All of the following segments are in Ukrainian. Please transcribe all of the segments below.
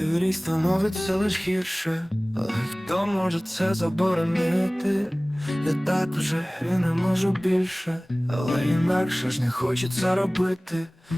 І в рій становиться лиш гірше, але хто може це заборонити? Я так вже і не можу більше, але інакше ж не хочеться робити.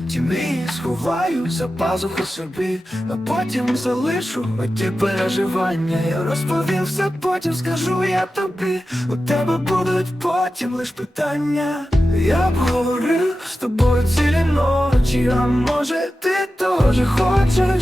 Ті мрії сховаю за пазуху собі, а потім залишу оті переживання. Я розповім все, потім скажу я тобі. У тебе будуть потім лиш питання. Я б говорив з тобою цілі ночі, а може ти теж хочеш?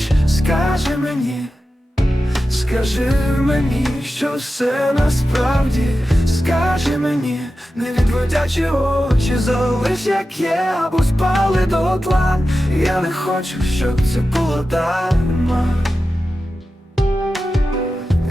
Скажи мені. Що все насправді, скажи мені, не відводячи очі, залиш як є, або спали до тла. Я не хочу, щоб це було дарма.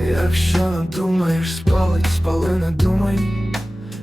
Якщо не думаєш, спалить, спали, не думай.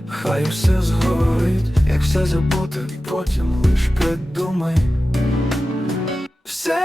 Хай все згорить, як все забути, потім лиш придумай.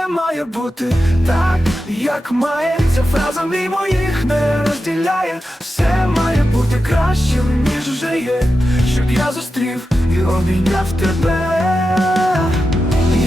Все має бути так, як має. Ця фраза мій моїх не розділяє. Все має бути кращим, ніж вже є. Щоб я зустрів і обійняв тебе.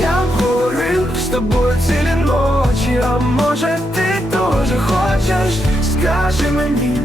Я говорив з тобою цілі ночі, а може ти теж хочеш? Скажи мені.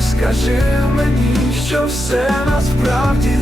Скажи мені, що все насправді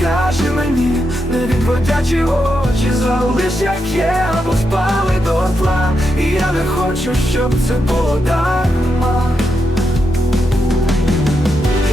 Скажи мені, не відводячи очі, залиш як є, або спали до тла І я не хочу, щоб це було дарма.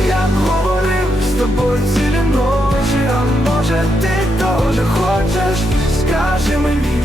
Я говорив з тобою цілі ночі, а може ти теж хочеш, скажи мені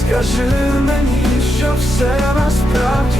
Скажи мені, що все насправді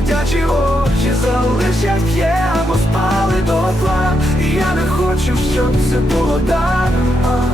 не очі, залиш як є, або спали до тла. І я не хочу, щоб це було дарма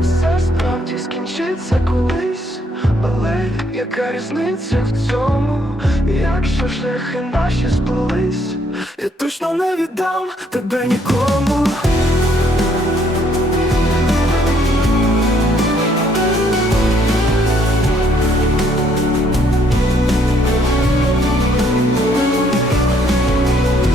Все справді скінчиться колись, але яка різниця в цьому, якщо шляхи наші сплелись, я точно не віддам тебе нікому.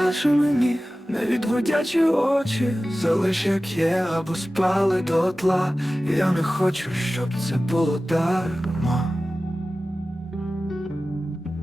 Скажи мені, не відводячи очі, залиш як є, або спали до тла. Я не хочу, щоб це було дарма.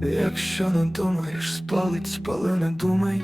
Якщо не думаєш, спалить, спали, не думай.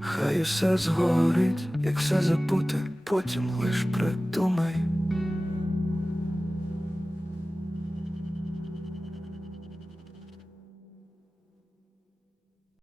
Хай усе згорить, як все забути, потім лиш придумай.